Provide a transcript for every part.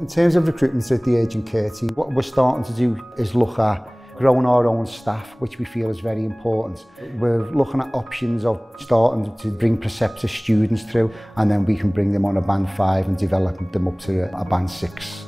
In terms of recruitment at the agent Curti, what we're starting to do is look at growing our own staff, which we feel is very important. We're looking at options of starting to bring preceptor students through, and then we can bring them on a band five and develop them up to a, a band six.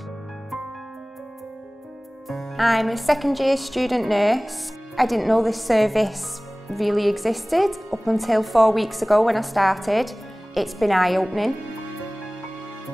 I'm a second year student nurse. I didn't know this service really existed up until four weeks ago when I started. It's been eye-opening.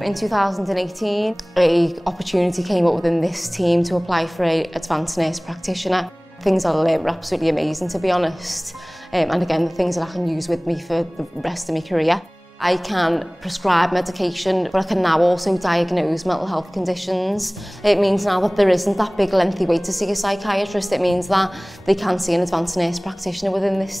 In 2018, a opportunity came up within this team to apply for a advanced nurse practitioner. Things are were absolutely amazing, to be honest. Um, and again, the things that I can use with me for the rest of my career. I can prescribe medication, but I can now also diagnose mental health conditions. It means now that there isn't that big lengthy wait to see a psychiatrist. It means that they can see an advanced nurse practitioner within this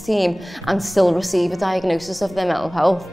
team and still receive a diagnosis of their mental health.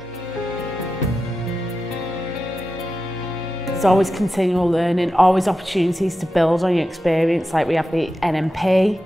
It's always continual learning, always opportunities to build on your experience. Like we have the NMP,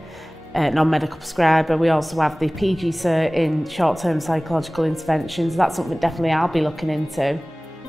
uh, non-medical prescriber. We also have the PG cert in short-term psychological interventions. That's something definitely I'll be looking into.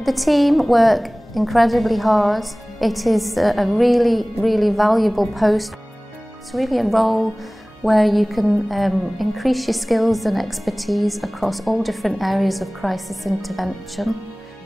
The team work incredibly hard. It is a really, really valuable post. It's really a role where you can um, increase your skills and expertise across all different areas of crisis intervention.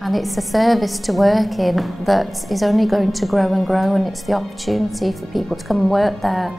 And it's a service to work in that is only going to grow and grow and it's the opportunity for people to come and work there,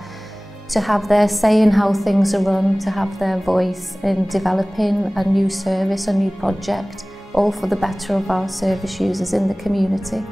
to have their say in how things are run, to have their voice in developing a new service, a new project, all for the better of our service users in the community.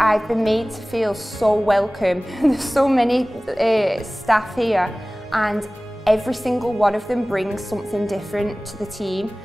I've been made to feel so welcome. There's so many uh, staff here and every single one of them brings something different to the team.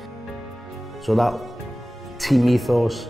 So that team ethos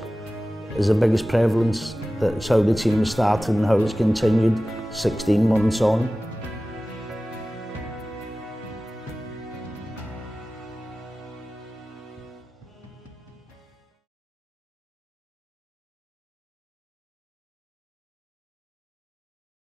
is the biggest prevalence that's how the team started and how it's continued 16 months on.